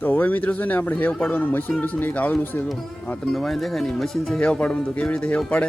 તો હવે મિત્રો છે ને આપણે હેવ પાડવાનું મશીન મશીન એક આવેલું છે તો આ તમને વાંહે દેખાય નહીં મશીન છે હેવ પાડવાનું તો કેવી રીતે હેવ પાડે?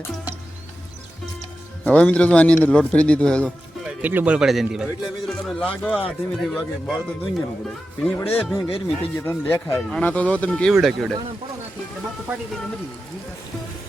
હવે મિત્રો તો આની અંદર લોટ ફરી દીધો હતો તો. કેટલું બળ પડે જયંતિભાઈ એટલે મિત્રો તમે લાગો આ ધીમે ધીમે બાકી બળ તો દુનિયાનું પડે. ભીં પડે ભીં ગરમી થઈ ગઈ તમને દેખાય. આણા તો જો તમે કેવડા કેવડા?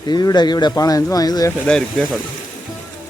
કેવડા કેવડા પાણા જો અહીં તો એટલે ડાયરેક્ટ બેસાડું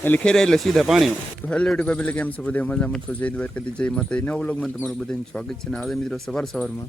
એટલે ખેરે એટલે સીધા પાણીમાં હેલો યુટ્યુબ એટલે કેમ છો? બધા મજામાં છો? જય દ્વારકાથી જય માતા નવા વ્લોગમાં તમારું બધાને સ્વાગત છે ને આજે મિત્રો સવાર સવારમાં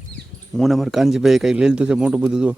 હું ને અમારા કાનજીભાઈ કંઈક લઈ લીધું છે મોટું બધું તો.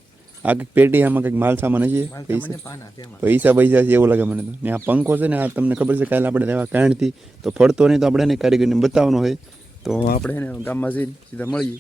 આ કંઈક પેટી આમાં કંઈક માલ સામાન હશે પૈસા પૈસા પૈસા છે એવું લાગે મને તો. ને આ પંખો છે ને આ તમને ખબર છે કાલે આપણે લેવા કારણથી તો ફરતો નહીં તો આપણે એને કારીગરને બતાવવાનો હોય. તો આપણે એને ગામમાં જઈને સીધા મળીએ.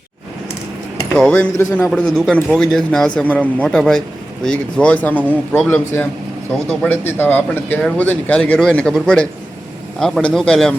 તો હવે મિત્રો છે ને આપણે તો દુકાન પહોંચી ગયા છે ને આ છે અમારા મોટા ભાઈ તો એ જોઈશ સામે હું પ્રોબ્લેમ છે એમ. સૌ તો પડે જ નહીં તો આપણને કહે હોય ને કારીગર હોય ને ખબર પડે. આપણે નો કાલે આમ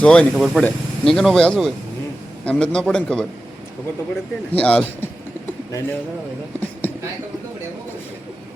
જોવાય ને ખબર પડે. નીકળનો ભાઈ આશું હોય એમને જ ન પડે ને ખબર. ખબર તો પડે જ ને. હાલ.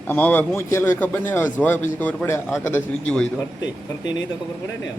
આમ હવે હું કેલો એ ખબર નહીં હવે જોયા પછી ખબર પડે આ કદાચ વીગી હોય તો. ફરતી ફરતી નહીં તો ખબર પડે ને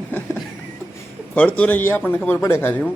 ફરતું રહી આપણને ખબર પડે ખાલી હું.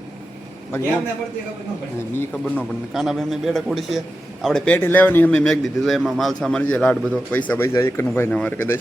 બાકી હું- ફરતી ખબર ન પડે. મી ખબર ન પડે. કાના ભાઈ અમે બેડા કોડી છીએ આપણે પેટી લેવાની અમે મેક દીધી. તો એમાં માલ સામાન છે લાડ બધો પૈસા પૈસા એકનું ભાઈ ના મારે કદાચ.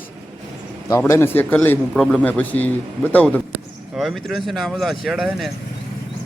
તો આપણે એને ચેક કરી લઈએ હું પ્રોબ્લેમ હે પછી બતાવું તમને. હવે મિત્રો છે ને આ બધા શેડા છે ને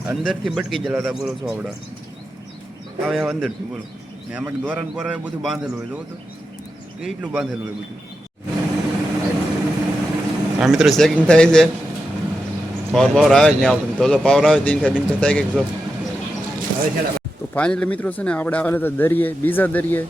અંદરથી બટકી ગયેલા હતા બોલો છો આપડા હવે હવે અંદરથી બોલો. ને આમાં દોરાન પોરા બધું બાંધેલું હોય જોવો તો. કેટલું બાંધેલું હોય બધું? આ મિત્રો ચેકિંગ થાય છે. પાવર પાવર આવે ને આવતો તો તો પાવર આવે, દિન બિન થાય કે જો તો ફાઇનલી મિત્રો છે ને, આપણે આવેલા હતા દરિયે, બીજા દરિયે.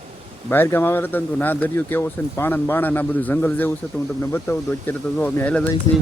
બહાર ગામ આવેલા હતા તો ના દરિયો કેવો છે ને, પાણન ને બાણા ના બધું જંગલ જેવું છે, તો હું તમને બતાવું, તો અત્યારે તો જો અમે હાલા જઈએ છીએ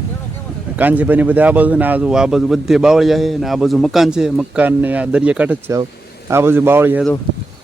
કાંજીભાઈ બધા આ બાજુ ને, આ આ બાજુ બધે બાવળિયા છે ને, આ બાજુ મકાન છે, મકાન ને આ દરિયા કાંઠે જ છે. આ બાજુ બાવળિયા તો.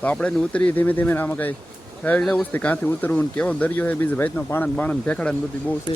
તો આપણે ને ઉતરીએ ધીમે ધીમે આમાં કાંઈ સાઈડ લેવું છે ક્યાંથી ઉતરવું કેવો દરિયો છે, બીજા ભાઈનો પાણા ને બાણા ને ભેખડા ને બધું બહુ છે.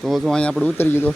તો જો અહીંયા આપણે ઉતરીએ તો.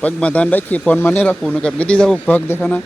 પગમાં ધ્યાન રાખીએ ફોનમાં નહીં રાખવું નકર ગદી જવું પગ દેખાના.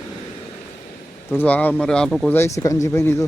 તો જો આ અમારે આ લોકો જાય છે કાનજીભાઈની તો.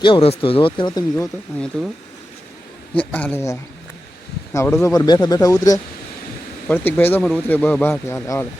કેવો રસ્તો જો અત્યારે તમે જો તો અહીંયા તો હે, આપણે તો પર બેઠા બેઠા ઉતરે. પ્રતિકભાઈ તો અમારે ઉતરે બહાર. હાલે હાલે.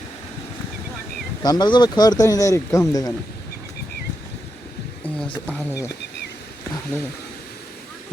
તાંડા તો ખર થઈને ડાયરેક્ટ ગમ દેખાને. હાલે. હાલે.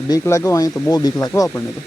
બીક લાગો અહીંયા તો બહુ બીક લાગો આપણને તો.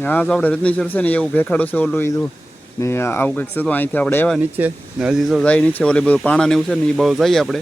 હા તો આપણે રત્નેશ્વર છે ને એવું ભેખાડો છે ઓલું ઈધું ને આવું કંઈક છે તો અહીંથી આપણે આવ્યા નીચે. ને હજી તો જાય નીચે, ઓલું બધું પાણા એવું છે ને એ બહુ જઈએ આપણે.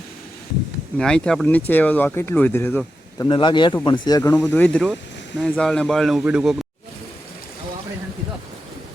ને અહીંથી આપણે નીચે આવ્યા તો આ કેટલું ઇધરે તો તમને લાગે હેઠું પણ છે, ઘણું બધું ઈધરું ને ઝાડ ને બાળ ને ઉપીડું કોક.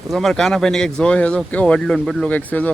તો તમારે કાનાભાઈને કંઈક જોવે છે તો કેવો વડલો ને બદલો કંઈક છે તો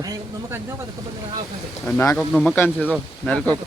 ના કોકનું મકાન છે તો નાલ કોક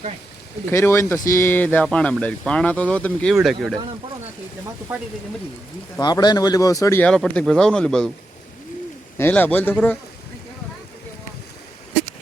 ખરી હોય ને તો સીધા પાણા પાણામાં ડાયરેક્ટ. પાણા તો જો તમે કેવડે કેવડા. તો આપણે એને બોલી બહુ સડી હાલો પડતી ભાઈ જાવ ને બધું. હેલા બોલ તો ખરો.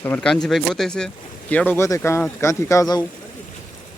તમારે કાંચીભાઈ ગોતે છે. કેળો ગોતે, કાં કાંથી કાં જવું?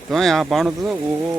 તો આ પાણો તો ઓહો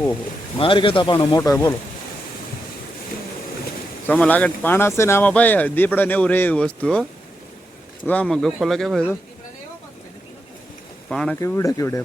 ઓહો. મારી કરતા પાણો મોટો બોલો. સમય લાગે પાણા છે ને આમાં ભાઈ, દીપડા ને એવું રહે એવી વસ્તુ, હો. આમાં ગફો લાગે ભાઈ તો પાણા કેવડે કેવડે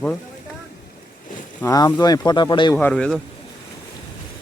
હા, આમ તો અહીં ફોટા પડે એવું સારું એ તો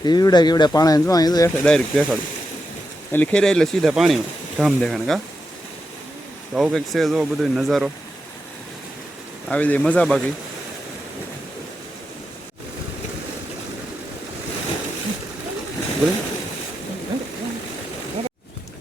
કેવડા કેવડા પાણા જો, અહીં તો એટલે ડાયરેક્ટ બેસાડું એટલે ખેરે એટલે સીધા પાણીમાં. ધામ દેખાને કા? તો આવું કંઈક છે જો બધો નજારો. આવી જાય, મજા બાકી.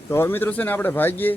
તો હવે મિત્રો છે ને આપણે ભાગીએ.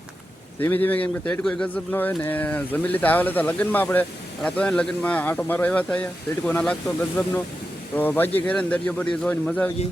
ધીમે ધીમે કેમ કે તેડકો ગજબ નો હોય ને જમી લીધા આવેલા હતા લગ્નમાં આપણે. આ તો એને લગ્નમાં આટો મારવા એવા થયા તેડકો ના લાગતો ગજબનો. તો ભાજી ઘેરે ને દરિયો બરિયો જોઈને મજા આવી ગઈ.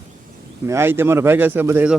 ને આ રીતે મારા ભાગ્યા છે બધા તો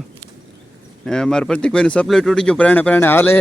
ને મારા પ્રતિકભાઈનું સપ્લાય તૂટી ગયું પ્રાણે પ્રાણે હાલે.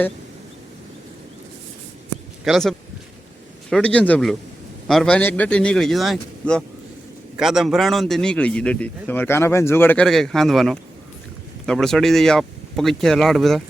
કાલે સપ તૂટી ગયું ને સપલું મારા ભાઈને એક ડટી નીકળી ગઈ સાંઈ. જો કાદમ ભરાણો ને તે નીકળી ગઈ ડટી. તમારે કાનાભાઈને જુગાડ કરે કે ખાંધવાનો. તો આપણે સડી જઈએ આ પગથિયા લાડ બધા.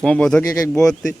કોંબો ધકે કંઈક બહુ હતી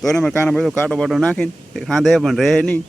તો એને મારે કાના બધું કાંટો બાટો નાખીને ખાંધે પણ રહે નહીં.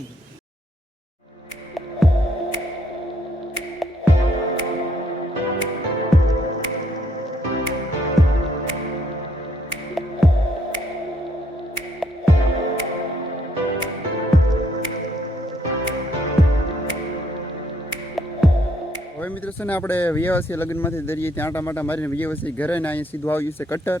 હવે મિત્રો છે ને આપણે વ્યવસાય લગ્નમાંથી દરિયે ત્યાં આટા માટા મારીને વ્યવસાય ઘરે ને અહીંયા સીધું આવ્યું છે કટર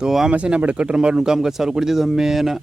તો આમાં છે ને આપણે કટર મારનું કામકાજ સારું કરી દીધું. અમે એના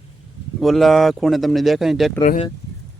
ઓલા ખૂણે તમને દેખાય ટ્રેક્ટર છે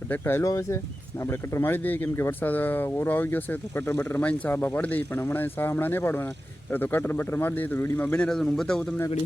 ટ્રેક્ટર હેલો આવે છે. આપણે કટર મારી દઈએ, કેમ કે વરસાદ ઓરો આવી ગયો છે, તો કટર બટર મારીને સાહબા પાડી દઈએ, પણ હમણાં સાહ હમણાં નહીં પાડવાના. તો કટર બટર મારી દઈએ, તો વિડીયોમાં બને રહેતો હું બતાવું તમને આગળ.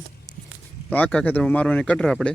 તો આખા ખેતરમાં મારવાની કટર આપણે.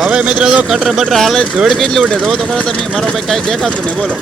હવે મિત્રો તો કટર બટર હાલે ધોડ કેટલી ઉડે? જો તો ખરા તમે, મારો ભાઈ કાંઈ દેખાતું નહીં, બોલો.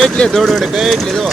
કેટલી ધોડ ઉડે, કેટલી જો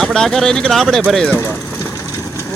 આપણે આખા રહી નીકળે આપણે ભરાઈ દઉં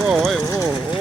ઓ હોય ઓ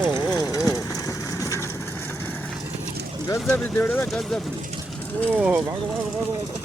ગજબની દેવડે તો ગજબની ઓહો ભાગો ભાગો ભાગો ભાગો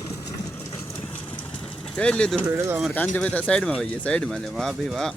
કેટલી ધૂળ ઉડે? તો અમારે કાંતિભાઈ તો સાઈડમાં હોય સાઈડમાં લે. વાહ ભાઈ વાહ.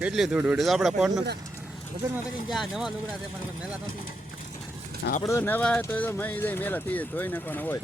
કેટલી ધૂળ ઉડે? તો આપણા ફોનનું વજનમાં કરીને જ્યાં નવા લુગડા છે મને મેલા નથી. આપણે તો નવા હોય તો એ તો મહી જાય મેલા થઈ જાય ધોઈ નાખવાના હોય.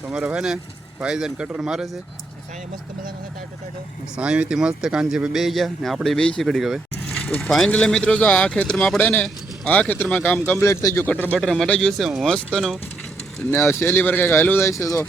તો મારા ભાઈ ને ફાઈઝન કટર મારે છે. સાંજે મસ્ત મજાનો છે ટાટો ટાટો સાંઈથી મસ્ત કાંજી બે ગયા ને આપણે બે છે ઘડી હવે. તો ફાઇનલી મિત્રો જો આ ખેતરમાં આપણે ને આ ખેતરમાં કામ કમ્પ્લીટ થઈ ગયું. કટર બટર મટાઈ ગયું છે. મસ્તનું ને. શેલી પર કંઈક હાલું થાય છે તો.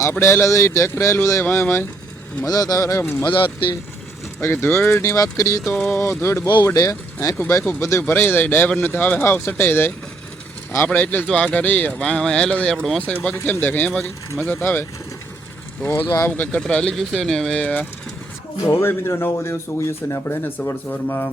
આપણે હેલા થઈ ટ્રેક્ટર હેલું થાય વાય વાય મજા આવે, મજા હતી. બાકી ધૂળની વાત કરીએ તો ધૂળ બહુ ઉડે આખું બાખું બધું ભરાઈ જાય. ડ્રાઈવરને તો હવે હાવ સટાઈ જાય. આપણે એટલે જો આગળ રહીએ હેલા જાય આપણે વસાવી બાકી કેમ દેખાય? એ બાકી? મજા તો આવે. તો જો આવું કંઈક કટરા હાલી ગયું છે ને હવે તો હવે મિત્રો નવો દિવસ ઉગી જશે ને આપણે ને સવાર સવારમાં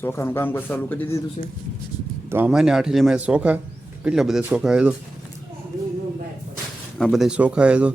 સોખાનું કામકાજ ચાલુ કરી દીધું છે. તો આમાં ને આઠેલીમાં સોખા? કેટલા બધા સોખા એ તો? આ બધા સોખા એ તો?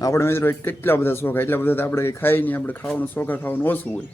આપણે મિત્રો કેટલા બધા સોખા? એટલા બધા આપણે કંઈ ખાઈ નહીં, આપણે ખાવાનું સોખા ખાવાનું ઓછું હોય.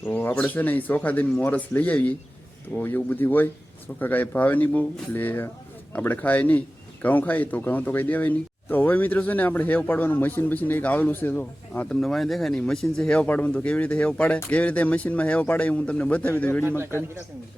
તો આપણે છે ને એ સોખા દઈને મોરસ લઈ આવીએ. તો એવું બધું હોય. સોખા કાંઈ ભાવે નહીં બહુ, એટલે આપણે ખાય નહીં. ઘઉં ખાઈએ તો ઘઉં તો કંઈ દેવાય નહીં. તો હવે મિત્રો છે ને આપણે હેવ પાડવાનું મશીન મશીન એક આવેલું છે તો આ તમને વાંય દેખાય નહીં મશીન છે હેવ પાડવાનું. તો કેવી રીતે હેવ પાડે? કેવી રીતે મશીનમાં હેવ પાડે હું તમને બતાવી દઉં વિડીયોમાં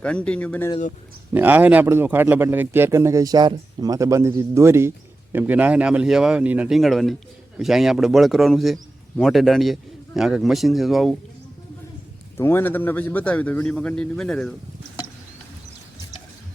કન્ટિન્યુ બને રહેતો ને આ હે ને આપણે તો ખાટલા બાટલા કંઈક તૈયાર કરીને કંઈ ચાર માથે બાંધીથી દોરી. કેમ કે ના હે ને આમાં હેવ આવે ને એના ટીંગાડવાની. પછી અહીંયા આપણે બળ કરવાનું છે મોટે દાંડીએ. આ કંઈક મશીન છે તો આવું. તો હું એને તમને પછી બતાવી દઉં વિડીયોમાં કન્ટિન્યુ બને રહેતો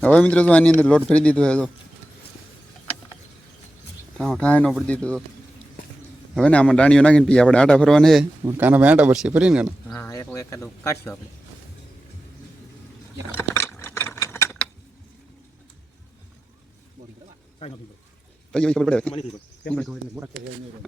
હવે મિત્રો તો આની અંદર લોટ ફરી દીધો છે તો કાં ઠાય નો પડી દીધો તો. હવે ને આમાં દાણીઓ નાખીને પછી આપણે આટા ફરવાના કાના ભાઈ આટા ભરશે ફરીને કાના? હા એક એકાદો કાઢશું આપણે.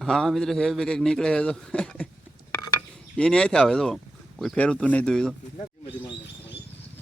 હા મિત્ર હે બે કંઈક નીકળે છે તો. એ નહીં આવે તો. કોઈ ફેરવતું નહીં તો એ તો.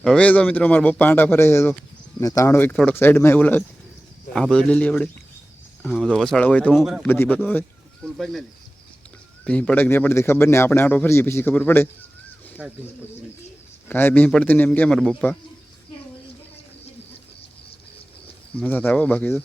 હવે તો મિત્રો મારા પપ્પા આંટા ફરે છે તો. ને તાણો એક થોડોક સાઈડમાં એવું લાગે. આ બધું લઈ લઈએ આપણે. હા, તો વસાડા હોય તો હું બધી આવે ભીં પડે કે નહીં પડતી ખબર નહીં, આપણે આટો ફરીએ પછી ખબર પડે. કાંઈ ભીં પડતી નહીં એમ કેમ મારા બપ્પા મજા તો આવો બાકી તો.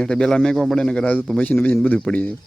એટલે પેલા મેકવા પડે ને રાજુ તો મશીન મશીન બધું પડી ગયું.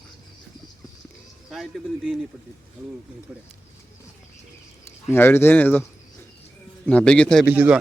આવી રીતે ને તો, ના, ભેગી થાય પછી તો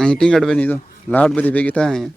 અહીં ટીંગાડવાની તો, લાડ બધી ભેગી થાય અહીંયા.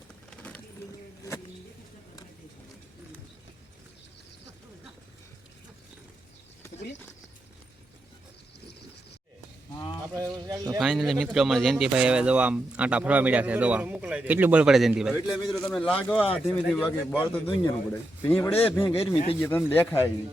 તો ફાઇનલી મિત્રો અમારે જયંતિભાઈ હવે દવા આટા ફરવા મળ્યા છે દવા. કેટલું બળ પડે જયંતિભાઈ? એટલે મિત્રો તમને લાગો આ ધીમે ધીમે બાકી બળ તો દુનિયાનું પડે. ભીં પડે ભીં ગરમી થઈ ગઈ તમને દેખાય નહીં.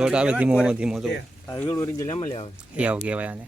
લોટ આવે ધીમો ધીમો તો આવે. કેવ કહેવાય આને.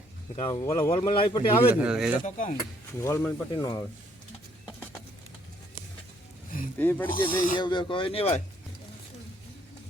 ઓલા વોલમાં લાવી પટ્ટી આવે જ એ તો ને વોલમાં પટ્ટી ન આવે. ભીં પડી જાય ભીં એવું બે કોઈ નહીં ભાઈ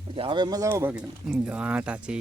મજા આવો બાકી. આટા છે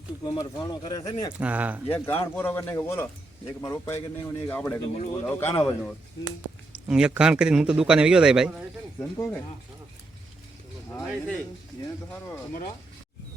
યુટ્યુબ અમારે ભાણો કરે છે ને હા. એક ગાણ પૂરો કરીને કે બોલો. એક મારા પપ્પાએ કરીને ને એક આપણે કરીને બોલો કાના હું એક ખાણ કરીને હું તો દુકાને ગયો થાય ભાઈ. જનકો કે?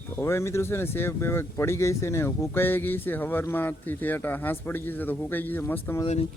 તો હવે મિત્રો છે ને સેવ બે પડી ગઈ છે ને હુકાઈ ગઈ છે હવારમાંથી ઠેઠા હાંસ પડી ગઈ છે તો હુકાઈ ગઈ છે મસ્ત મજાની.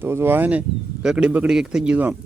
તો જો આ ને કકડી બકડી કંઈક થઈ ગયું આમ.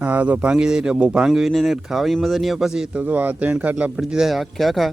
હા તો ભાંગી જાય બહુ ભાંગી ને ખાવાની મજા નહીં આવે પછી. તો જો આ ત્રણ ખાટલા ભરતી જાય આખે આખા.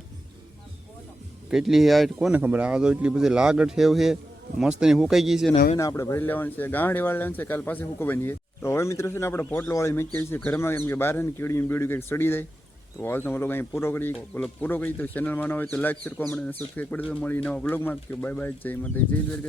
કેટલી આ કોને ખબર? આ તો એટલી બધી લાગડ છે એવું છે. મસ્તની હુકાઈ ગઈ છે ને હવે ને આપણે ભરી લેવાની છે. ગાંડી વાળી લેવાની છે, કાલ પાસે હુકવાની છે. તો હવે મિત્રો છે ને આપણે પોટલો વાળી મૂકીએ છીએ. ઘરમાં કેમ કે બહાર ને કીડી બીડી કંઈક સડી જાય. તો આજનો વ્લોગ અહીં પૂરો કરી વ્લોગ પૂરો કરી તો ચેનલમાં ન હોય તો લાઈક શેર કોમેન્ટ અને સબસ્ક્રાઈબ કરી દો મળી નવા કે બાય બાય જય માતા જય દ્વારકા